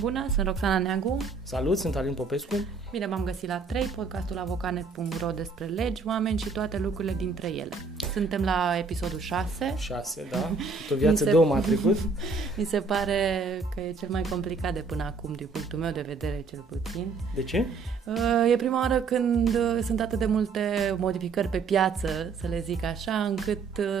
Bună, sunt Roxana Neagu. Salut, sunt Alin Popescu. Bine v-am găsit la 3, podcastul avocanet.ro despre legi, oameni și toate lucrurile dintre ele. Suntem la episodul 6. 6, da. O viață se... două m-a trecut. Mi se pare că e cel mai complicat de până acum, din punctul meu de vedere cel puțin. De ce? Uh, e prima oară când uh, sunt atât de multe modificări pe piață, să le zic așa, încât uh,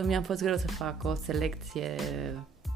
mi-a fost greu să fac o selecție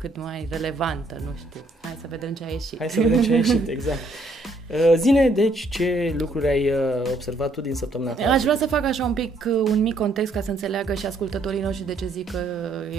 cât mai relevantă, nu știu. Hai să vedem ce a ieșit. Hai să vedem ce a ieșit, exact. Uh, zine, deci, ce lucruri ai uh, observat tu din săptămâna asta? Aș vrea să fac așa un pic, uh, un mic context ca să înțeleagă și ascultătorii noștri de ce zic că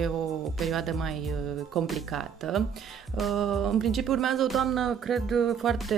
e o perioadă mai complicată. În principiu urmează o toamnă, cred, foarte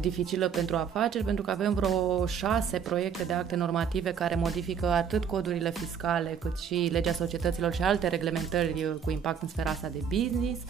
dificilă pentru afaceri, pentru că avem vreo șase proiecte de acte normative care modifică atât codurile fiscale, cât și legea societăților și alte reglementări cu impact în sfera asta de business.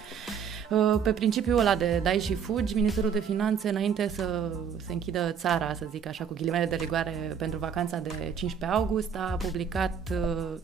Uh, pe principiul ăla de dai și fugi, Ministerul de Finanțe, înainte să se închidă țara, să zic așa, cu ghilimele de rigoare pentru vacanța de 15 august, a publicat uh,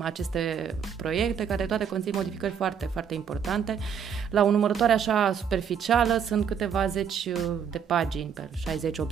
aceste proiecte care toate conțin modificări foarte, foarte importante. La o numărătoare așa superficială sunt câteva zeci uh, de pagini, pe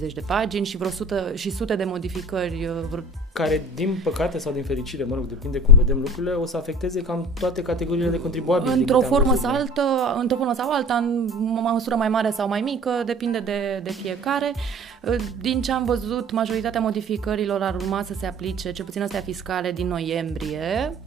60-80 de pagini și vreo sută, și sute de modificări. Vreo... Care, din păcate sau din fericire, mă rog, depinde cum vedem lucrurile, o să afecteze cam toate categoriile de contribuabili. Într-o formă sau altă, într-o formă sau alta, în măsură mai mare sau mai mică, depinde de, de fiecare. Din ce am văzut, majoritatea modificărilor ar urma să se aplice, cel puțin astea fiscale, din noiembrie.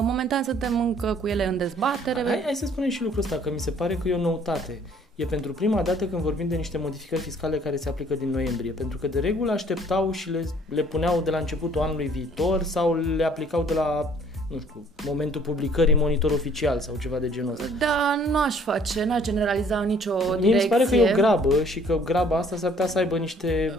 Momentan suntem încă cu ele în dezbatere. Hai, hai să spunem și lucrul ăsta, că mi se pare că e o noutate. E pentru prima dată când vorbim de niște modificări fiscale care se aplică din noiembrie, pentru că de regulă așteptau și le, le puneau de la începutul anului viitor sau le aplicau de la nu știu, momentul publicării monitor oficial sau ceva de genul ăsta. Da, nu aș face, n-aș generaliza nicio direcție. Mie mi se pare că e o grabă și că graba asta s-ar putea să aibă niște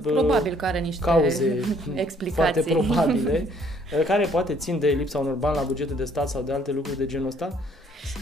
Probabil că are niște cauze explicații. foarte probabile, care poate țin de lipsa unor bani la bugete de stat sau de alte lucruri de genul ăsta.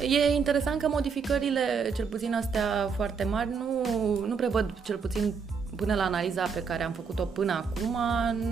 E interesant că modificările, cel puțin astea foarte mari, nu, nu prevăd, cel puțin până la analiza pe care am făcut-o până acum,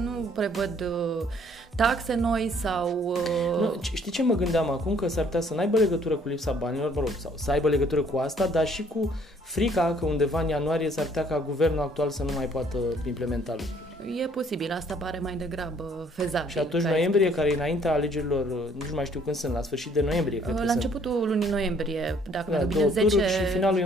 nu prevăd uh, taxe noi sau... Uh... Nu, știi ce mă gândeam acum? Că s-ar putea să n-aibă legătură cu lipsa banilor, mă rog, sau să aibă legătură cu asta, dar și cu frica că undeva în ianuarie s-ar putea ca guvernul actual să nu mai poată implementa lucruri. E posibil, asta pare mai degrabă fezabil. Și atunci noiembrie, care e înaintea alegerilor, nu mai știu când sunt, la sfârșit de noiembrie. Cred la începutul sunt. lunii noiembrie, dacă da, mă bine, 10... și finalul e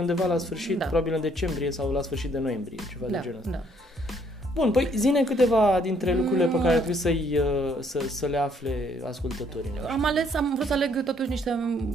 undeva la sfârșit, da. probabil în decembrie sau la sfârșit de noiembrie, ceva da, de genul Da. Bun, păi zine câteva dintre lucrurile pe care trebuie să-i, uh, să, să le afle ascultătorii noștri. Am ales, am vrut să aleg totuși niște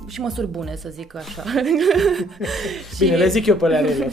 și măsuri bune, să zic așa. Bine, și... le zic eu pe alea rele.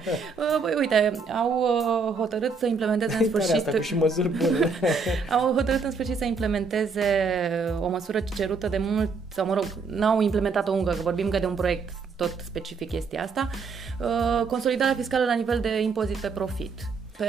Băi, uite, au uh, hotărât să implementeze în sfârșit... Asta cu și măsuri bune. au hotărât în sfârșit să implementeze o măsură cerută de mult, sau mă rog, n-au implementat-o încă, că vorbim că de un proiect tot specific chestia asta, uh, consolidarea fiscală la nivel de impozit pe profit pe,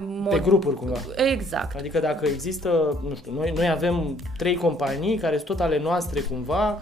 mod... pe grupuri cumva. Exact. Adică dacă există, nu știu, noi, noi avem trei companii care sunt tot ale noastre cumva,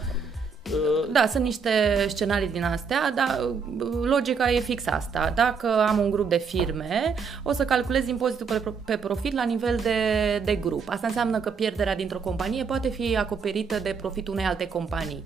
Uh, da, sunt niște scenarii din astea, dar uh, logica e fix asta. Dacă am un grup de firme, o să calculez impozitul pe profit la nivel de, de grup. Asta înseamnă că pierderea dintr-o companie poate fi acoperită de profitul unei alte companii.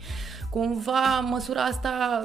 Cumva, măsura asta,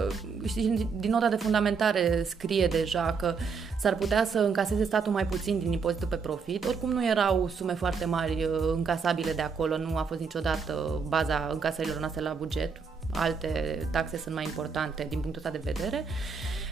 știi, din nota de fundamentare scrie deja că s-ar putea să încaseze statul mai puțin din impozitul pe profit. Oricum nu erau sume foarte mari uh, încasabile de acolo, nu a fost niciodată baza încasărilor noastre la buget alte taxe sunt mai importante din punctul ăsta de vedere.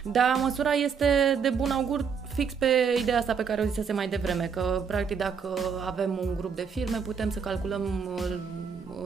Dar măsura este de bun augur fix pe ideea asta pe care o zisese mai devreme, că practic dacă avem un grup de firme putem să calculăm uh,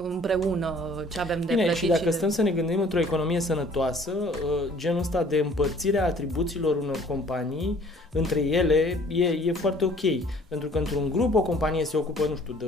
împreună ce avem de Bine, plătit. și dacă și stăm de... să ne gândim într-o economie sănătoasă, uh, genul ăsta de împărțire a atribuțiilor unor companii între ele e, e foarte ok. Pentru că într-un grup o companie se ocupă, nu știu, de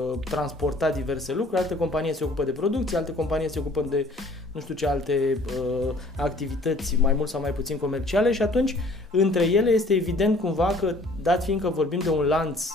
uh, transporta diverse lucruri, alte companie se ocupă de producție, alte companie se ocupă de nu știu ce alte uh, activități mai mult sau mai puțin comerciale și atunci între ele este evident cumva că, dat fiind că vorbim de un lanț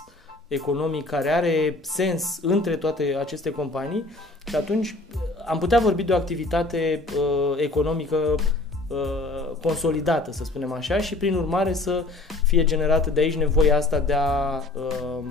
economic care are sens între toate aceste companii și atunci am putea vorbi de o activitate uh, economică uh, consolidată, să spunem așa, și prin urmare să fie generată de aici nevoia asta de a uh,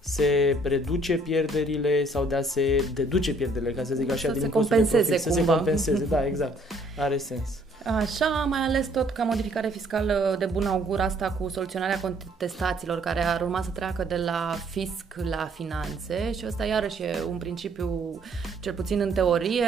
se reduce pierderile sau de a se deduce pierderile, ca să zic așa, să din se compenseze profit, cumva. Să se compenseze, da, exact. Are sens. Așa, mai ales tot ca modificare fiscală de bun augur asta cu soluționarea contestațiilor care ar urma să treacă de la fisc la finanțe. Și ăsta iarăși e un principiu, cel puțin în teorie,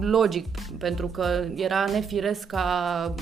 logic, pentru că era nefiresc ca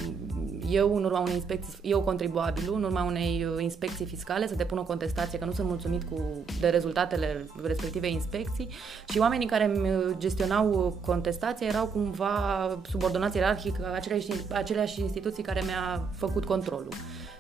eu, în urma unei inspecții, eu contribuabilul, în urma unei inspecții fiscale, să depun o contestație că nu sunt mulțumit cu, de rezultatele respectivei inspecții. Și oamenii care gestionau contestația erau cumva subordonați ierarhic aceleași, aceleași instituții care mi-a făcut controlul.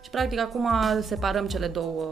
Și practic acum separăm cele două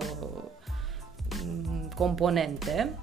mm, componente.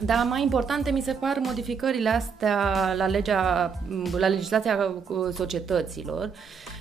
Dar mai importante mi se par modificările astea la, legea, la legislația societăților,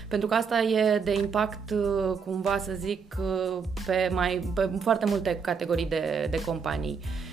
pentru că asta e de impact, cumva să zic, pe, mai, pe foarte multe categorii de, de companii. Uh,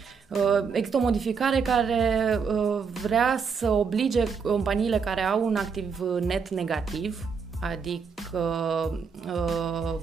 există o modificare care uh, vrea să oblige companiile care au un activ net negativ, adică uh,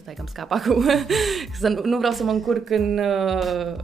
Stai că îmi scap acum. să nu, nu vreau să mă încurc în... Uh,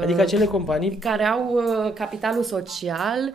adică acele companii... Care au uh, capitalul social...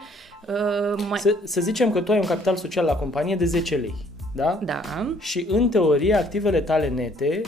Uh, mai... să, să zicem că tu ai un capital social la companie de 10 lei. Da? Da. Și în teorie activele tale nete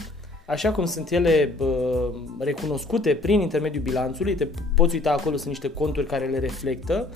așa cum sunt ele bă, recunoscute prin intermediul bilanțului, te poți uita acolo, sunt niște conturi care le reflectă.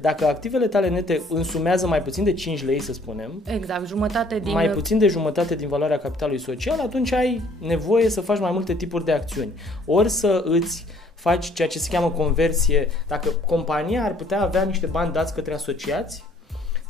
Dacă activele tale nete însumează mai puțin de 5 lei, să spunem, exact, jumătate din... mai puțin de jumătate din valoarea capitalului social, atunci ai nevoie să faci mai multe tipuri de acțiuni. Ori să îți faci ceea ce se cheamă conversie, dacă compania ar putea avea niște bani dați către asociați,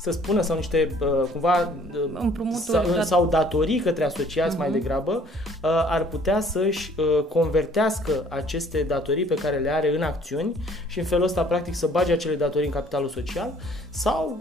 să spună sau niște uh, cumva uh, Împrumuturi, sau, sau datorii către asociați uh-huh. mai mhm. degrabă, uh, ar putea să-și convertească aceste datorii pe care le are în acțiuni și în felul ăsta practic să bage acele datorii în capitalul social sau,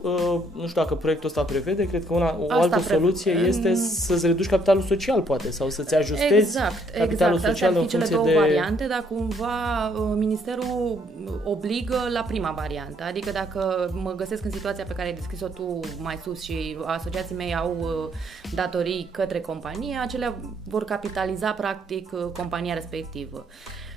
nu știu dacă proiectul ăsta prevede, cred că una, o Asta altă preve- soluție este să-ți reduci capitalul social poate sau să-ți ajustezi exact, capitalul exact. social Astea în funcție cele două de... variante, dar cumva ministerul obligă la prima variantă, adică dacă mă găsesc în situația pe care ai descris-o tu mai sus și asociații mei au uh, datorii către companie, acelea vor capitaliza practic uh, compania respectivă. Uh,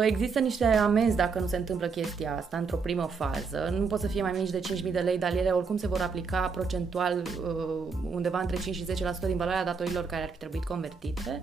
există niște amenzi dacă nu se întâmplă chestia asta într-o primă fază. Nu pot să fie mai mici de 5.000 de lei, dar ele oricum se vor aplica procentual undeva între 5 și 10% din valoarea datorilor care ar fi trebuit convertite.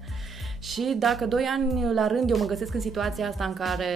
Și dacă doi ani la rând eu mă găsesc în situația asta în care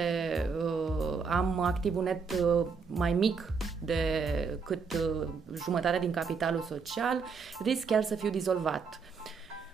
uh, am activul net uh, mai mic decât uh, jumătate din capitalul social, risc chiar să fiu dizolvat.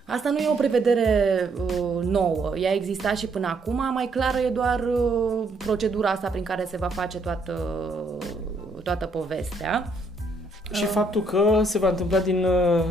Asta nu e o prevedere uh, nouă, ea exista și până acum, mai clară e doar uh, procedura asta prin care se va face toată, toată povestea. Și uh. faptul că se va întâmpla din, uh,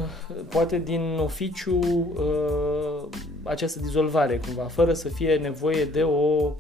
poate din oficiu uh, această dizolvare cumva, fără să fie nevoie de o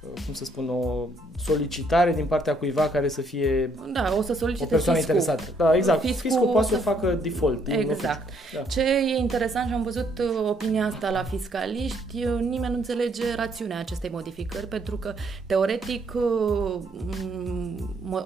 cum să spun, o solicitare din partea cuiva care să fie da, o să solicite o persoană fiscul. interesată. Da, exact. Fiscul, fiscul poate să facă default. Exact. Da. Ce e interesant și am văzut uh, opinia asta la fiscaliști, uh, nimeni nu înțelege rațiunea acestei modificări, pentru că, teoretic, uh,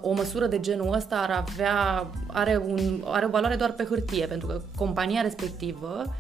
o măsură de genul ăsta ar avea, are, un, are o valoare doar pe hârtie, pentru că compania respectivă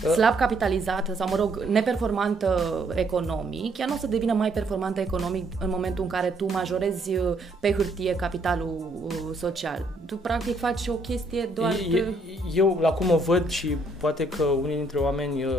slab capitalizată sau, mă rog, neperformantă economic, ea nu o să devină mai performantă economic în momentul în care tu majorezi uh, pe hârtie capitalul uh, social. Tu, practic, faci o chestie doar... Eu, eu la cum o văd și poate că unii dintre oameni uh,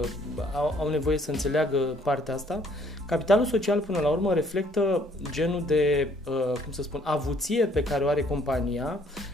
au, au nevoie să înțeleagă partea asta, capitalul social, până la urmă, reflectă genul de, cum să spun, avuție pe care o are compania, Uh,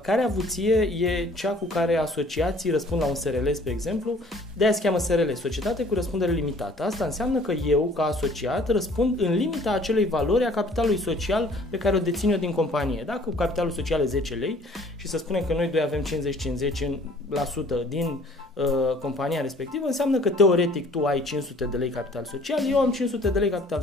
care avuție e cea cu care asociații răspund la un SRL, spre exemplu, de aia se cheamă SRL, Societate cu Răspundere Limitată. Asta înseamnă că eu, ca asociat, răspund în limita acelei valori a capitalului social pe care o dețin eu din companie. Dacă capitalul social e 10 lei și să spunem că noi doi avem 50-50% din uh, compania respectivă, înseamnă că teoretic tu ai 500 de lei capital social, eu am 500 de lei capital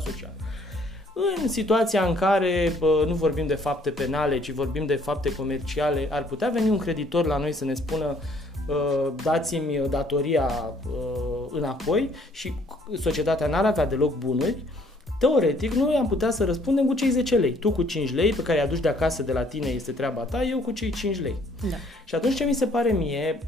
social. În situația în care bă, nu vorbim de fapte penale, ci vorbim de fapte comerciale, ar putea veni un creditor la noi să ne spună dați-mi datoria înapoi și societatea n-ar avea deloc bunuri, Teoretic, noi am putea să răspundem cu cei 10 lei. Tu cu 5 lei, pe care îi aduci de acasă de la tine, este treaba ta, eu cu cei 5 lei. Da. Și atunci ce mi se pare mie,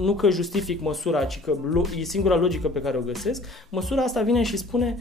nu că justific măsura, ci că e singura logică pe care o găsesc, măsura asta vine și spune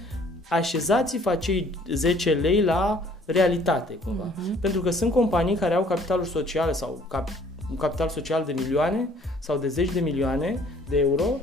așezați-vă acei 10 lei la realitate, cumva. Uh-huh. Pentru că sunt companii care au capitaluri sociale sau cap, un capital social de milioane sau de zeci de milioane de euro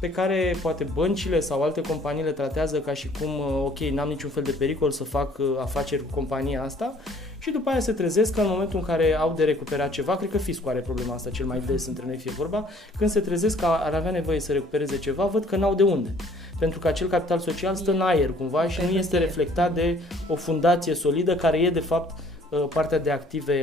pe care poate băncile sau alte companii le tratează ca și cum, uh, ok, n-am niciun fel de pericol să fac uh, afaceri cu compania asta și după aia se trezesc că în momentul în care au de recuperat ceva, cred că fiscul are problema asta cel mai des între noi fie vorba, când se trezesc că ar avea nevoie să recupereze ceva, văd că n-au de unde. Pentru că acel capital social stă în aer cumva și nu este reflectat de o fundație solidă care e de fapt uh, partea de active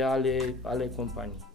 ale, ale companiei.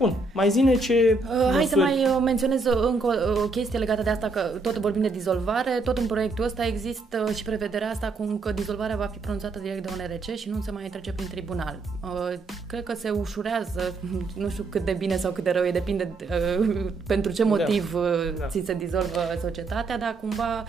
Bun, mai zine ce... Uh, hai să mai uh, menționez uh, încă o, o chestie legată de asta, că tot vorbim de dizolvare, tot în proiectul ăsta există și prevederea asta cum că dizolvarea va fi pronunțată direct de ONRC și nu se mai trece prin tribunal. Uh, cred că se ușurează, nu știu cât de bine sau cât de rău e, depinde uh, pentru ce da. motiv da. da. ți se dizolvă societatea, dar cumva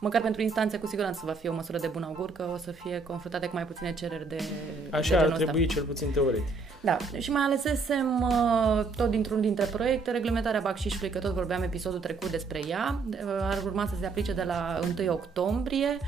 măcar pentru instanțe, cu siguranță va fi o măsură de bun augur, că o să fie confruntate cu mai puține cereri de Așa de ar trebui ăsta. cel puțin teoretic. Da, și mai alesesem uh, tot dintr-un dintre proiecte, reglementarea bacșișului, că tot vorbeam episodul trecut despre ea, uh, ar urma să se aplice de la 1 octombrie.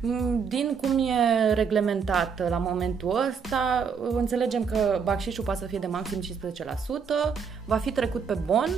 Mm, din cum e reglementat la momentul ăsta, înțelegem că bacșișul poate să fie de maxim 15%, va fi trecut pe bon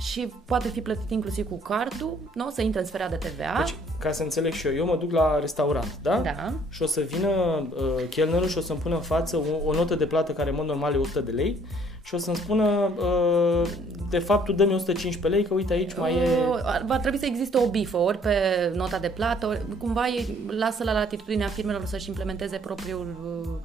și poate fi plătit inclusiv cu cardul, nu? Să intre în sfera de TVA. Deci, ca să înțeleg și eu, eu mă duc la restaurant, da? Da. Și o să vină uh, chelnerul și o să-mi pună în față o, o notă de plată care în mod normal e 100 de lei și o să-mi spună uh, de fapt tu dă-mi 115 lei că uite aici mai e... Uh, va trebui să existe o bifă ori pe nota de plată, ori cumva e, lasă la latitudinea firmelor să-și implementeze propriul uh,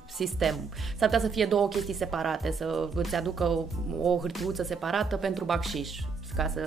sistem. S-ar putea să fie două chestii separate, să îți aducă o, o hârtiuță separată pentru bacșiș, ca să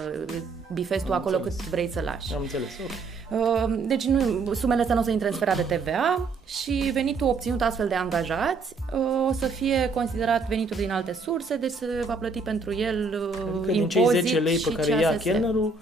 bifezi tu Am acolo înțeles. cât vrei să lași. Am înțeles, ok. Uh, deci nu, sumele astea nu o să intre în sfera de TVA și venitul obținut astfel de angajați uh, o să fie considerat venitul din alte surse, deci se va plăti pentru el uh, adică impozit din cei 10 lei pe care ia chelnerul,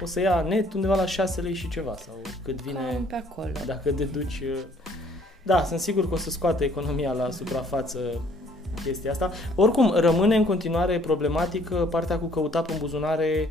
o să ia net undeva la 6 lei și ceva sau cât vine Cam pe acolo. dacă deduci da, sunt sigur că o să scoate economia la suprafață chestia asta. Oricum, rămâne în continuare problematică partea cu căutat în buzunare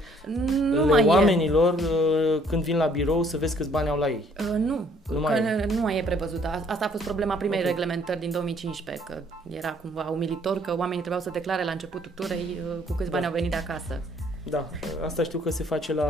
nu mai oamenilor e. Uh, când vin la birou să vezi câți bani au la ei. Uh, nu, nu mai, e. nu mai e prevăzută. Asta a fost problema primei okay. reglementări din 2015, că era cumva umilitor că oamenii trebuiau să declare la începutul turei uh, cu câți bani da. au venit de acasă. Da, asta știu că se face la...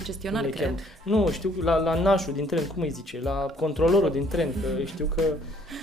Uh, Gestionare, cred. Nu, știu, la, la nașul din tren, cum îi zice, la controlorul din tren, că știu că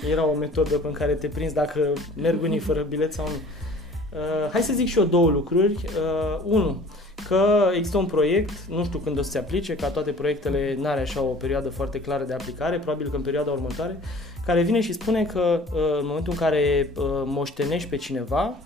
era o metodă în care te prinzi dacă merg unii fără bilet sau nu. Uh, hai să zic și eu două lucruri. Uh, unu, că există un proiect, nu știu când o să se aplice, ca toate proiectele n-are așa o perioadă foarte clară de aplicare, probabil că în perioada următoare, care vine și spune că uh, în momentul în care uh, moștenești pe cineva,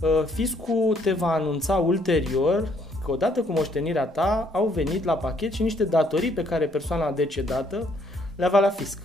Uh, fiscul te va anunța ulterior că odată cu moștenirea ta au venit la pachet și niște datorii pe care persoana decedată le avea la fisc.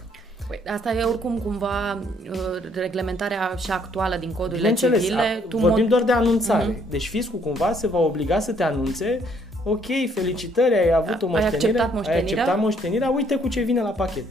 Păi, asta e oricum cumva uh, reglementarea și actuală din codurile civile. Tu vorbim mod... doar de anunțare. Uh-huh. Deci fiscul cumva se va obliga să te anunțe ok, felicitări, ai avut o moștenire, ai acceptat moștenirea, ai acceptat moștenirea uite cu ce vine la pachet.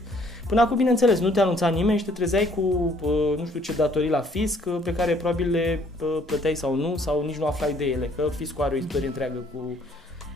Până acum, bineînțeles, nu te anunța nimeni și te trezeai cu uh, nu știu ce datorii la fisc uh, pe care probabil le uh, plăteai sau nu, sau nici nu aflai de ele, că fiscul are o istorie întreagă cu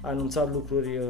anunțat lucruri.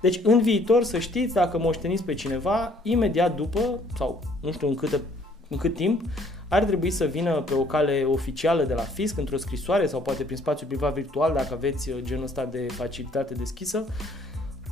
Deci, în viitor, să știți, dacă moșteniți pe cineva, imediat după, sau nu știu în, câte, în cât timp, ar trebui să vină pe o cale oficială de la fisc, într-o scrisoare sau poate prin spațiu privat virtual, dacă aveți genul ăsta de facilitate deschisă,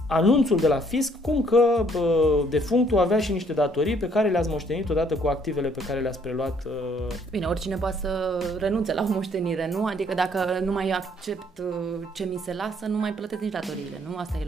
anunțul de la fisc cum că bă, defunctul avea și niște datorii pe care le-ați moștenit odată cu activele pe care le-ați preluat. Uh... Bine, oricine poate să renunțe la o moștenire, nu? Adică dacă nu mai accept uh, ce mi se lasă, nu mai plătesc nici datoriile, nu? Asta e...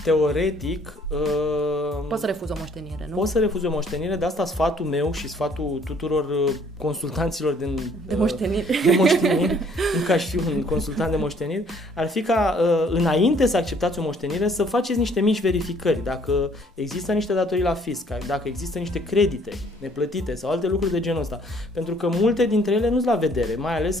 Teoretic... Uh... Poți să refuzi o moștenire, nu? Poți să refuzi o moștenire, de asta sfatul meu și sfatul tuturor uh, consultanților din... De uh, moșteniri. De moșteniri, nu ca și un consultant de moșteniri, ar fi ca uh, înainte să acceptați o moștenire să faceți faceți niște mici verificări, dacă există niște datorii la fisc, dacă există niște credite neplătite sau alte lucruri de genul ăsta. Pentru că multe dintre ele nu sunt la vedere, mai ales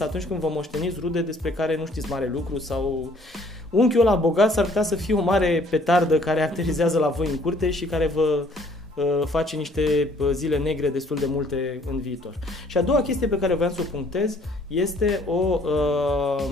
atunci când vă moșteniți rude despre care nu știți mare lucru sau unchiul la bogat s-ar putea să fie o mare petardă care aterizează la voi în curte și care vă uh, face niște uh, zile negre destul de multe în viitor. Și a doua chestie pe care vreau să o punctez este o uh,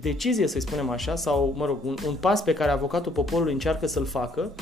decizie, să spunem așa, sau, mă rog, un, un pas pe care avocatul poporului încearcă să-l facă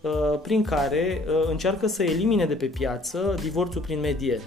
uh, prin care uh, încearcă să elimine de pe piață divorțul prin mediere.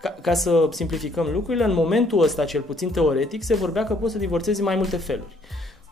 Ca, ca să simplificăm lucrurile, în momentul ăsta, cel puțin teoretic, se vorbea că poți să divorțezi mai multe feluri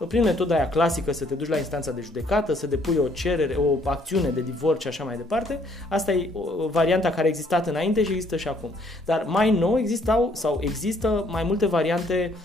prin metoda aia clasică să te duci la instanța de judecată, să depui o cerere, o acțiune de divorț și așa mai departe. Asta e o varianta care a existat înainte și există și acum. Dar mai nou existau sau există mai multe variante uh,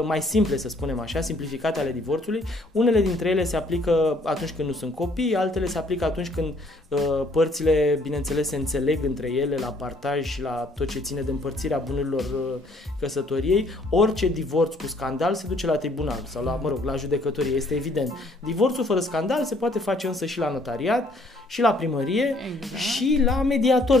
mai simple, să spunem așa, simplificate ale divorțului. Unele dintre ele se aplică atunci când nu sunt copii, altele se aplică atunci când uh, părțile, bineînțeles, se înțeleg între ele la partaj și la tot ce ține de împărțirea bunurilor uh, căsătoriei. Orice divorț cu scandal se duce la tribunal sau la, mă rog, la judecătorie, este evident. Divorțul fără scandal se poate face însă și la notariat, și la primărie, exact. și la mediator,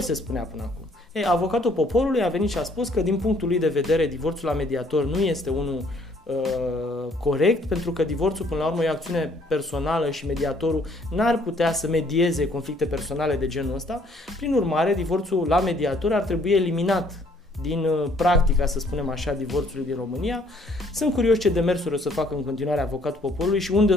se spunea până acum. E, avocatul poporului a venit și a spus că din punctul lui de vedere divorțul la mediator nu este unul uh, corect, pentru că divorțul până la urmă e o acțiune personală și mediatorul n-ar putea să medieze conflicte personale de genul ăsta. Prin urmare, divorțul la mediator ar trebui eliminat din uh, practica, să spunem așa, divorțului din România. Sunt curios ce demersuri o să facă în continuare avocatul poporului și unde o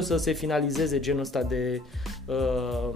să se finalizeze genul ăsta de, uh,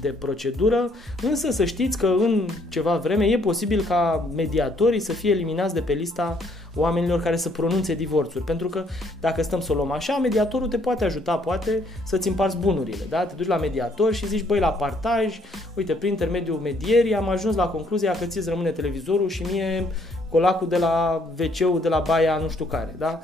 de procedură, însă să știți că în ceva vreme e posibil ca mediatorii să fie eliminați de pe lista oamenilor care să pronunțe divorțuri. Pentru că dacă stăm să o luăm așa, mediatorul te poate ajuta, poate să-ți împarți bunurile. Da? Te duci la mediator și zici, băi, la partaj, uite, prin intermediul medierii am ajuns la concluzia că ți rămâne televizorul și mie colacul de la wc de la baia nu știu care. Da?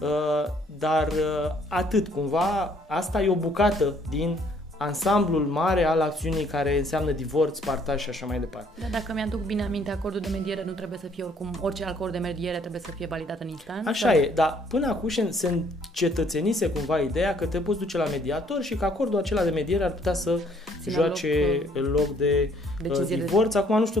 Uh, dar uh, atât, cumva, asta e o bucată din ansamblul mare al acțiunii care înseamnă divorț, partaj și așa mai departe. Da, dacă mi-aduc bine aminte, acordul de mediere nu trebuie să fie oricum, orice acord de mediere trebuie să fie validat în instanță. Așa e, dar până acum se încetățenise cumva ideea că te poți duce la mediator și că acordul acela de mediere ar putea să Ține joace loc, loc de uh, divorț. De... Acum nu știu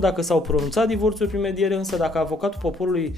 dacă s-au pronunțat divorțuri prin mediere, însă dacă avocatul poporului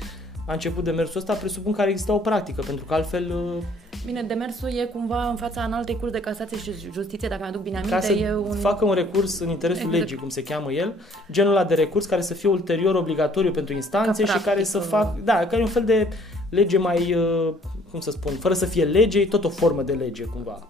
a început demersul ăsta, presupun că ar exista o practică, pentru că altfel... Uh, Bine, demersul e cumva în fața înaltei curs de casație și justiție, dacă mi-aduc bine aminte. Ca să e un... facă un recurs în interesul exact. legii, cum se cheamă el, genul ăla de recurs care să fie ulterior obligatoriu pentru instanțe și care să facă... Da, care e un fel de lege mai, uh, cum să spun, fără să fie lege, e tot o formă de lege, cumva,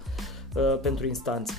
uh, pentru instanțe.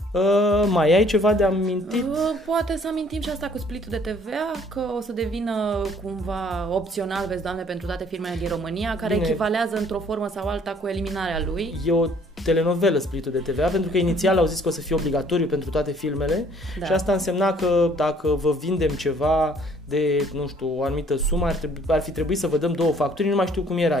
Uh, mai ai ceva de amintit? Uh, poate să amintim și asta cu splitul de TVA, că o să devină cumva opțional, vezi, doamne, pentru toate firmele din România, care Bine. echivalează într-o formă sau alta cu eliminarea lui. E o telenovelă splitul de TVA, pentru că inițial au zis că o să fie obligatoriu pentru toate filmele da. și asta însemna că dacă vă vindem ceva de, nu știu, o anumită sumă, ar, trebui, ar fi trebuit să vă dăm două facturi, nu mai știu cum era.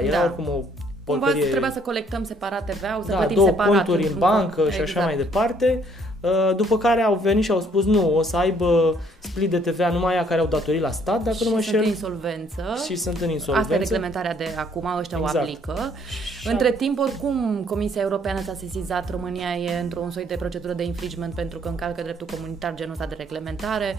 Era da. oricum o Cumva trebuia să colectăm separat TVA-ul, să da, plătim două separat. conturi în bancă exact. și așa exact. mai departe. Uh, după care au venit și au spus nu, o să aibă split de TVA numai aia care au datorii la stat, dacă și nu mă sunt în insolvență. Și sunt în insolvență. Asta e reglementarea de acum, ăștia exact. o aplică. Și Între timp, oricum, Comisia Europeană s-a sesizat, România e într-un soi de procedură de infringement pentru că încalcă dreptul comunitar genul ăsta de reglementare.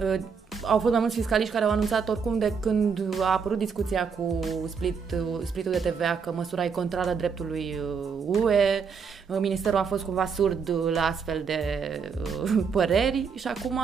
Uh, au fost mai mulți fiscaliști care au anunțat oricum de când a apărut discuția cu split, splitul de TVA că măsura e contrară dreptului UE. Uh, Ministerul a fost cumva surd la astfel de uh, păreri și acum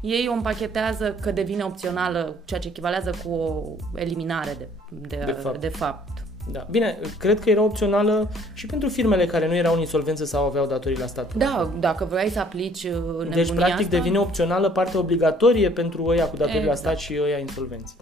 ei o împachetează că devine opțională, ceea ce echivalează cu o eliminare de, de, de, fapt. de fapt. Da. Bine, cred că era opțională și pentru firmele care nu erau în insolvență sau aveau datorii la stat. Da, dacă vrei să aplici uh, Deci, practic, asta... devine opțională parte obligatorie pentru ăia cu datorii exact. la stat și ăia insolvenți.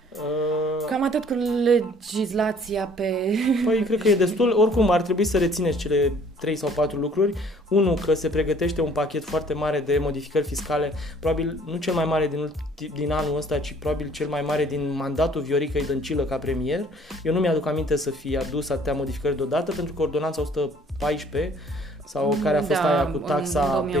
Uh, Cam atât cu legislația pe... Păi, cred că e destul. Oricum, ar trebui să rețineți cele 3 sau 4 lucruri. Unu, că se pregătește un pachet foarte mare de modificări fiscale, probabil nu cel mai mare din, din anul ăsta, ci probabil cel mai mare din mandatul Viorica Dăncilă ca premier. Eu nu mi-aduc aminte să fie adus atâtea modificări deodată, pentru că ordonanța 114 sau care a fost da, aia cu taxa pe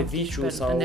viciu sau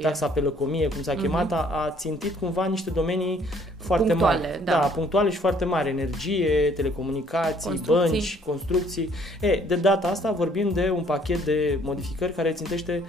taxa pe lăcomie, cum s-a mm-hmm. chemat, a, a țintit cumva niște domenii foarte punctuale, mari. Da. da, punctuale și foarte mari. Energie, telecomunicații, construcții. bănci, construcții. E, de data asta vorbim de un pachet de modificări care țintește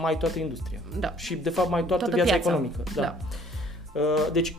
mai toată industria. Da. Și, de fapt, mai toată, toată viața piața. economică. Da. da. Uh, deci,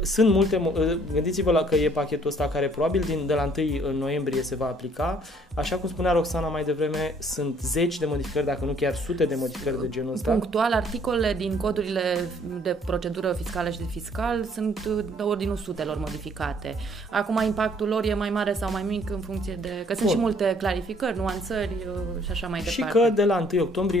sunt multe, gândiți-vă la că e pachetul ăsta care probabil din, de la 1 noiembrie se va aplica. Așa cum spunea Roxana mai devreme, sunt zeci de modificări, dacă nu chiar sute de modificări de genul ăsta. Punctual, articolele din codurile de procedură fiscală și de fiscal sunt de ordinul sutelor modificate. Acum impactul lor e mai mare sau mai mic în funcție de... Că sunt Bun. și multe clarificări, nuanțări uh, și așa mai departe. Și că de la 1 octombrie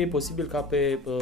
e posibil ca pe uh,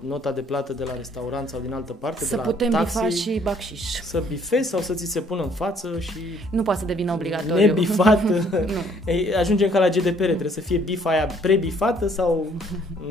nota de plată de la restaurant sau din altă parte, să de la putem taxi, bifa și bacșiș. Să bifezi sau să ți se pună în față și... Nu poate să devină obligatoriu. Nebifat. nu. Ei, ajungem ca la GDPR, trebuie să fie bifa aia prebifată sau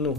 nu.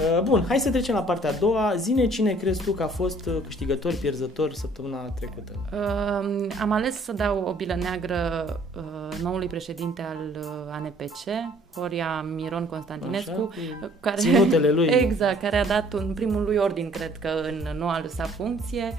Uh, bun, hai să trecem la partea a doua. Zine cine crezi tu că a fost uh, câștigător, pierzător săptămâna trecută? Uh, am ales să dau o bilă neagră uh, noului președinte al uh, ANPC, Horia Miron Constantinescu, Așa, care, ținutele lui. Exact, care a dat un primul lui ordin, cred că, în noua sa funcție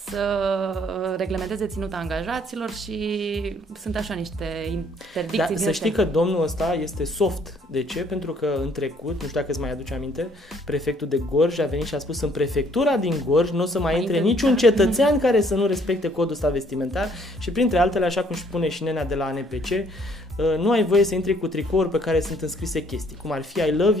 să reglementeze ținuta angajaților și sunt așa niște interdicții. Da, să știi că domnul ăsta este soft. De ce? Pentru că în trecut, nu știu dacă îți mai aduce aminte, prefectul de Gorj a venit și a spus în prefectura din Gorj nu o să mai, mai intre niciun cetățean care să nu respecte codul ăsta vestimentar și printre altele, așa cum spune și nenea de la ANPC, Uh, nu ai voie să intri cu tricouri pe care sunt înscrise chestii, cum ar fi I love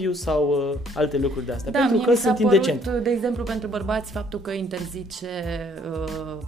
you sau uh, alte lucruri de astea, da, pentru că sunt indecente. de exemplu, pentru bărbați, faptul că interzice uh,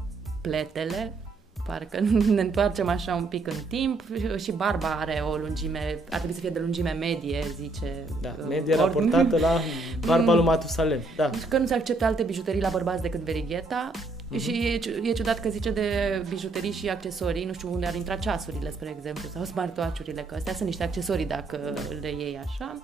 pletele, parcă ne întoarcem așa un pic în timp și barba are o lungime, ar trebui să fie de lungime medie, zice. Da, uh, medie uh, raportată la barba lui Matusalem. Da. Că nu se acceptă alte bijuterii la bărbați decât verigheta, Uh-huh. Și e, e ciudat că zice de bijuterii și accesorii, nu știu unde ar intra ceasurile, spre exemplu, sau smartwatch-urile, că astea sunt niște accesorii dacă le iei așa.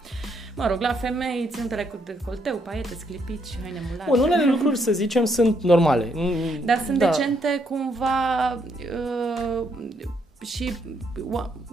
Mă rog, la femei, ținutele cu decolteu, paiete, sclipici, haine mulate. Bun, unele lucruri, să zicem, sunt normale. Dar sunt da. decente cumva uh, și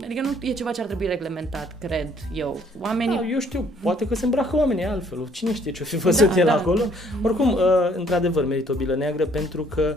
adică nu e ceva ce ar trebui reglementat, cred eu. Oamenii... Da, eu știu, poate că se îmbracă oamenii altfel, cine știe ce-o fi văzut da, el da. acolo. Oricum, uh, într-adevăr, merită o bilă neagră pentru că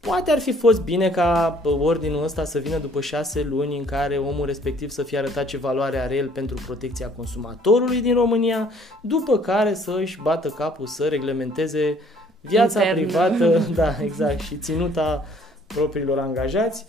poate ar fi fost bine ca ordinul ăsta să vină după șase luni în care omul respectiv să fie arătat ce valoare are el pentru protecția consumatorului din România, după care să își bată capul să reglementeze viața Intern. privată, da, exact, și ținuta propriilor angajați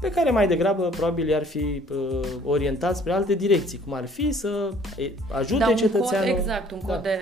pe care mai degrabă probabil i-ar fi uh, orientat spre alte direcții, cum ar fi să ajute da, un cetățeanul. Cod, exact, un cod da. de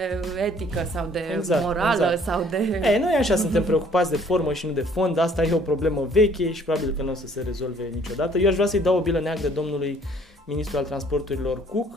etică sau de exact, morală exact. sau de... E, noi așa suntem preocupați de formă și nu de fond, asta e o problemă veche și probabil că nu o să se rezolve niciodată. Eu aș vrea să-i dau o bilă neagră domnului ministru al transporturilor Cook,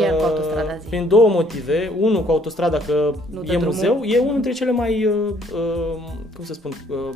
iar cu autostrada zi. Prin două motive. Unul cu autostrada că nu e muzeu, e unul dintre cele mai, uh, uh, cum să spun, uh,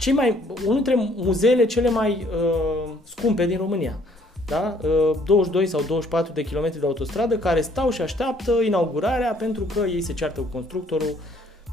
cei mai, unul dintre muzeele cele mai uh, scumpe din România. Da? Uh, 22 sau 24 de kilometri de autostradă care stau și așteaptă inaugurarea pentru că ei se ceartă cu constructorul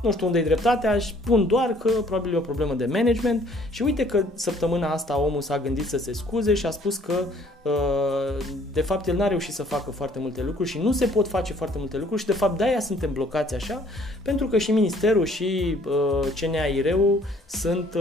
nu știu unde e dreptatea, spun doar că probabil e o problemă de management și uite că săptămâna asta omul s-a gândit să se scuze și a spus că uh, de fapt el n-a reușit să facă foarte multe lucruri și nu se pot face foarte multe lucruri și de fapt de-aia suntem blocați așa, pentru că și Ministerul și uh, CNAIR-ul sunt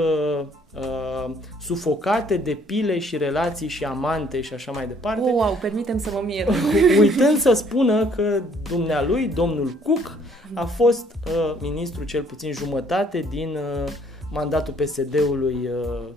uh, uh, sufocate de pile și relații și amante și așa mai departe. Oh, wow, permitem să mă mir. Uitând să spună că dumnealui, domnul Cook, a fost uh, ministru cel puțin jumătate din uh, mandatul PSD-ului, uh,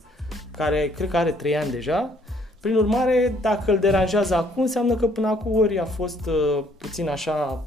care cred că are trei ani deja. Prin urmare, dacă îl deranjează acum, înseamnă că până acum ori a fost uh, puțin așa,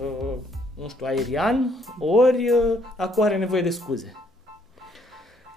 uh, nu știu, aerian, ori uh, acum are nevoie de scuze.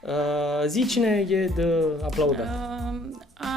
Uh, zi cine e de aplaudat. Uh,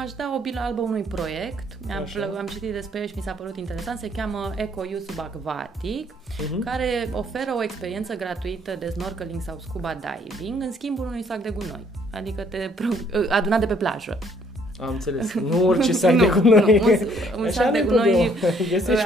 aș da o bilă albă unui proiect. Am, am citit despre el și mi s-a părut interesant. Se cheamă Eco Use Aquatic, uh-huh. care oferă o experiență gratuită de snorkeling sau scuba diving în schimbul unui sac de gunoi. Adică te adunat de pe plajă. Am înțeles. Nu orice sac de gunoi. Nu, un, un sac de gunoi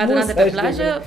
adunat de pe plajă. De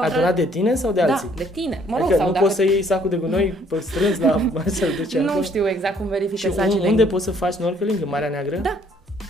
uh, adunat de tine sau de alții? Da, de tine. Mă rog, adică sau nu dacă... poți să iei sacul de gunoi pe strâns la să duce Nu acolo. știu exact cum verifică și sacile. unde poți să faci snorkeling? În Marea Neagră? Da.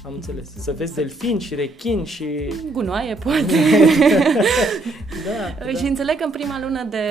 Am înțeles. Să vezi delfini și rechini și... Gunoaie, poate. da, da. Și înțeleg că în prima lună de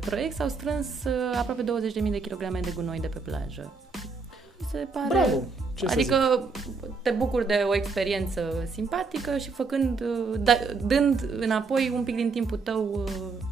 proiect s-au strâns uh, aproape 20.000 de kilograme de gunoi de pe plajă se pare... Bravo! Ce adică te bucuri de o experiență simpatică și făcând, da, dând înapoi un pic din timpul tău uh,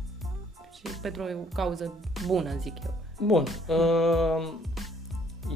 și pentru o cauză bună, zic eu. Bun. Uh,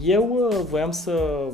eu uh, voiam să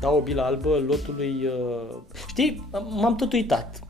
dau o bilă albă lotului... Uh, știi, m-am tot uitat.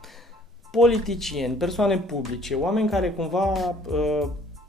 Politicieni, persoane publice, oameni care cumva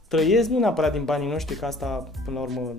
trăiesc nu neapărat din banii noștri, că asta, până la urmă,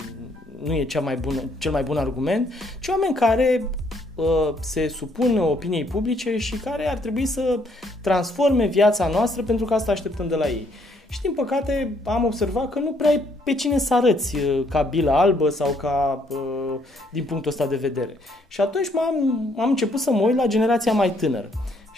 nu e cea mai bună, cel mai bun argument, ci oameni care uh, se supun opiniei publice și care ar trebui să transforme viața noastră pentru că asta așteptăm de la ei. Și din păcate am observat că nu prea ai pe cine să arăți uh, ca bilă albă sau ca uh, din punctul ăsta de vedere. Și atunci m-am, am început să mă uit la generația mai tânără.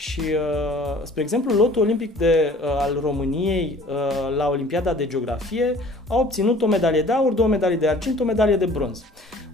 Și, uh, spre exemplu, lotul olimpic de, uh, al României uh, la Olimpiada de Geografie a obținut o medalie de aur, două medalii de argint, o medalie de bronz.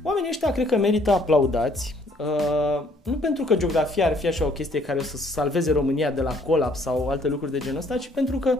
Oamenii ăștia cred că merită aplaudați, Uh, nu pentru că geografia ar fi așa o chestie care o să salveze România de la colaps sau alte lucruri de genul ăsta, ci pentru că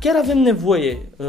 chiar avem nevoie uh,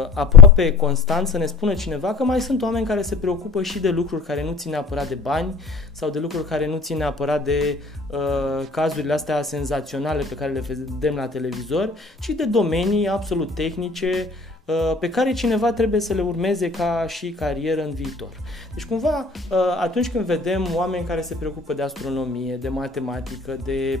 aproape constant să ne spună cineva că mai sunt oameni care se preocupă și de lucruri care nu țin neapărat de bani sau de lucruri care nu țin neapărat de uh, cazurile astea senzaționale pe care le vedem la televizor, ci de domenii absolut tehnice, Uh, pe care cineva trebuie să le urmeze ca și carieră în viitor. Deci cumva uh, atunci când vedem oameni care se preocupă de astronomie, de matematică, de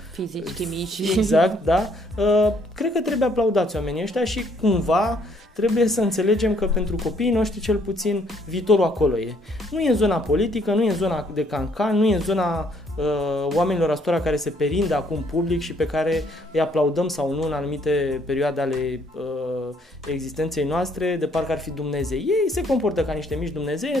fizici, chimici, exact, da, uh, cred că trebuie aplaudați oamenii ăștia și cumva trebuie să înțelegem că pentru copiii noștri cel puțin viitorul acolo e. Nu e în zona politică, nu e în zona de cancan, nu e în zona uh, oamenilor astora care se perindă acum public și pe care îi aplaudăm sau nu în anumite perioade ale uh, existenței noastre, de parcă ar fi Dumnezei. Ei se comportă ca niște mici Dumnezei, în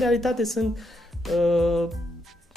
realitate sunt uh,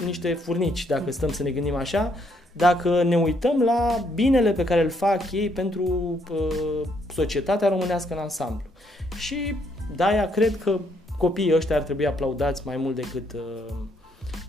niște furnici, dacă stăm să ne gândim așa, dacă ne uităm la binele pe care îl fac ei pentru uh, societatea românească în ansamblu. Și de-aia cred că copiii ăștia ar trebui aplaudați mai mult decât, uh,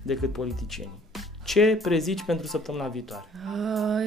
decât politicienii. Ce prezici pentru săptămâna viitoare?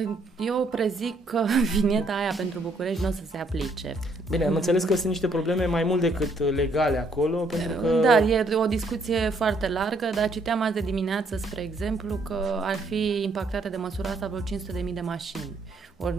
Uh, eu prezic că vinieta aia pentru București nu o să se aplice. Bine, am înțeles că sunt niște probleme mai mult decât legale acolo, pentru că... Da, e o discuție foarte largă, dar citeam azi de dimineață, spre exemplu, că ar fi impactate de măsura asta vreo 500.000 de mașini. Ori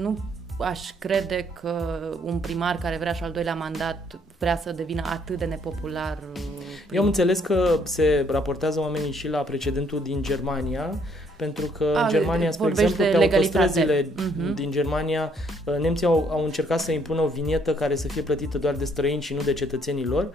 nu aș crede că un primar care vrea și al doilea mandat vrea să devină atât de nepopular. Prim... Eu am înțeles că se raportează oamenii și la precedentul din Germania, pentru că A, în Germania, spre exemplu, pe autostrăzile uh-huh. din Germania, uh, nemții au, au încercat să impună o vinietă care să fie plătită doar de străini și nu de cetățenii lor.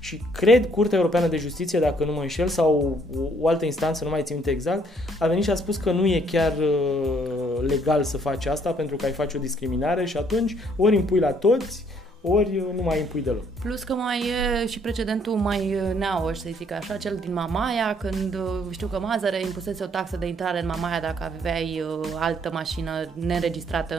Și cred Curtea Europeană de Justiție, dacă nu mă înșel, sau o, o altă instanță, nu mai țin exact, a venit și a spus că nu e chiar uh, legal să faci asta pentru că ai face o discriminare și atunci ori impui la toți, ori nu mai impui deloc. Plus că mai e și precedentul mai neauș, să zic așa, cel din Mamaia, când uh, știu că Mazăre impusese o taxă de intrare în Mamaia dacă aveai uh, altă mașină neregistrată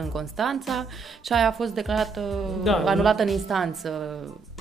în Constanța și aia a fost declarată, da, anulată în instanță.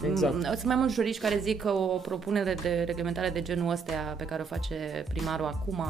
Exact. Mm, sunt mai mulți juriști care zic că o propunere de reglementare de genul ăsta pe care o face primarul acum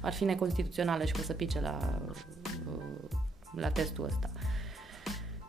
ar fi neconstituțională și că o să pice la, uh, la testul ăsta.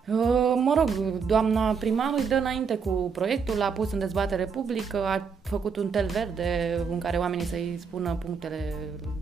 Uh, mă rog, doamna primar îi dă înainte cu proiectul, l-a pus în dezbatere publică, a făcut un tel verde în care oamenii să-i spună punctele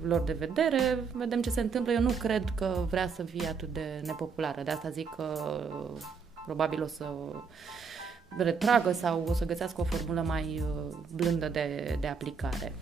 lor de vedere, vedem ce se întâmplă. Eu nu cred că vrea să fie atât de nepopulară, de asta zic că probabil o să retragă sau o să găsească o formulă mai uh, blândă de, de aplicare.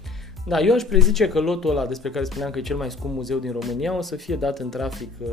Da, eu aș prezice că lotul ăla despre care spuneam că e cel mai scump muzeu din România o să fie dat în trafic uh,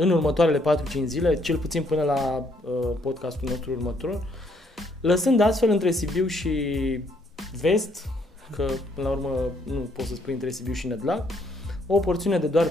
în următoarele 4-5 zile, cel puțin până la uh, podcastul nostru următor, lăsând astfel între Sibiu și Vest, că până la urmă nu pot să spui între Sibiu și Nădlac, o porțiune de doar 13-14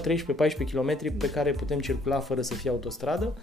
km pe care putem circula fără să fie autostradă.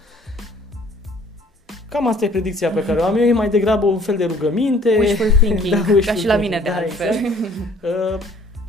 Cam asta e predicția pe care o am eu, e mai degrabă un fel de rugăminte. Wishful thinking, da, wishful ca și la mine de da, altfel. Exact. Uh,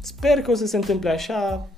sper că o să se întâmple așa,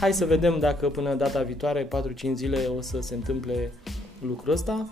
Hai să vedem dacă până data viitoare, 4-5 zile, o să se întâmple lucrul ăsta.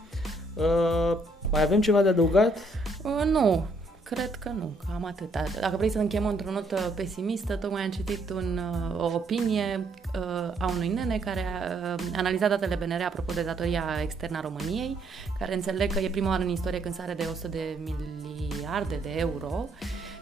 Uh, mai avem ceva de adăugat? Uh, nu, cred că nu, cam atât. Dacă vrei să închem într-o notă pesimistă, tocmai am citit un, uh, o opinie uh, a unui nene care a uh, analizat datele BNR apropo de datoria externă a României, care înțeleg că e prima oară în istorie când sare de 100 de miliarde de euro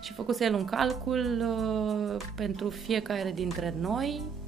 și făcuse el un calcul uh, pentru fiecare dintre noi Uh,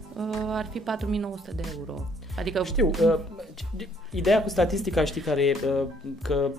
ar fi 4900 de euro. Adică... Știu, uh, ideea cu statistica, știi care e, uh, că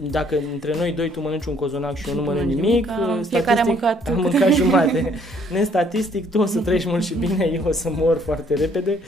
dacă între noi doi tu mănânci un cozonac și, și eu nu mănânc nimic, uh, fiecare a mâncat, am mâncat jumate. Nestatistic, tu o să treci mult și bine, eu o să mor foarte repede.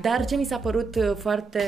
Dar ce mi s-a părut uh, foarte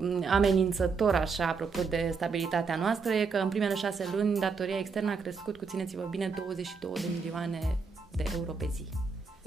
uh, amenințător, așa, apropo de stabilitatea noastră, e că în primele șase luni datoria externă a crescut, cu țineți-vă bine, 22 de milioane de euro pe zi.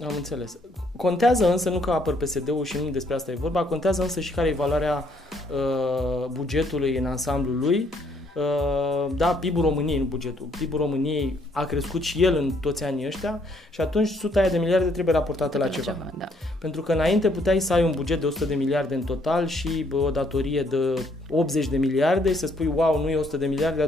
Am înțeles. Contează însă, nu că apăr PSD-ul și nu despre asta e vorba, contează însă și care e valoarea uh, bugetului în ansamblul lui. Uh, da, PIB-ul României, nu bugetul. PIB-ul României a crescut și el în toți anii ăștia și atunci suta aia de miliarde trebuie raportată la ceva. ceva da. Pentru că înainte puteai să ai un buget de 100 de miliarde în total și bă, o datorie de 80 de miliarde și să spui, wow, nu e 100 de miliarde, dar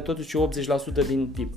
totuși e 80% din PIB.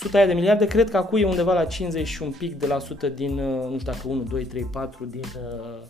Suta aia de miliarde, cred că acum e undeva la 50 și un pic de la sută din, uh, nu știu dacă 1, 2, 3, 4 din, uh,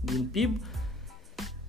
din PIB.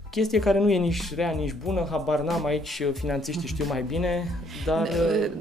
Chestie care nu e nici rea, nici bună, habar n-am aici, uh, finanțiștii știu mai bine, dar...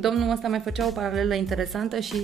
Domnul ăsta mai făcea o paralelă interesantă și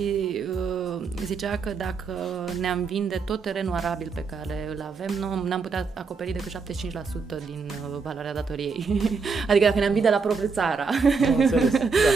uh, zicea că dacă ne-am vinde tot terenul arabil pe care îl avem, nu n-am putea acoperi decât 75% din valoarea datoriei. adică dacă ne-am vinde la propriu țara. Am înțeles, da.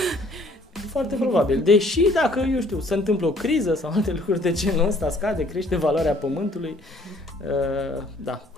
Foarte probabil. Deși dacă, eu știu, se întâmplă o criză sau alte lucruri de genul ăsta, scade, crește valoarea pământului, uh, da.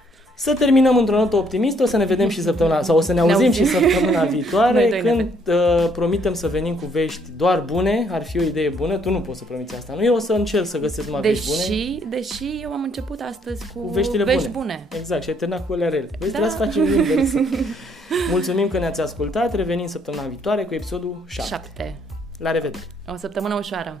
Să terminăm într-o notă optimistă, o să ne vedem și săptămâna, sau o să ne auzim, ne auzim. și săptămâna viitoare, când uh, promitem să venim cu vești doar bune, ar fi o idee bună, tu nu poți să promiți asta, nu? Eu o să încerc să găsesc numai deși, vești bune. Deși eu am început astăzi cu, cu veștile vești bune. bune. Exact, și ai terminat cu ele rele. Vezi, da. trebuie să facem invers. Mulțumim că ne-ați ascultat, revenim săptămâna viitoare cu episodul 7. 7. La revedere! O săptămână ușoară!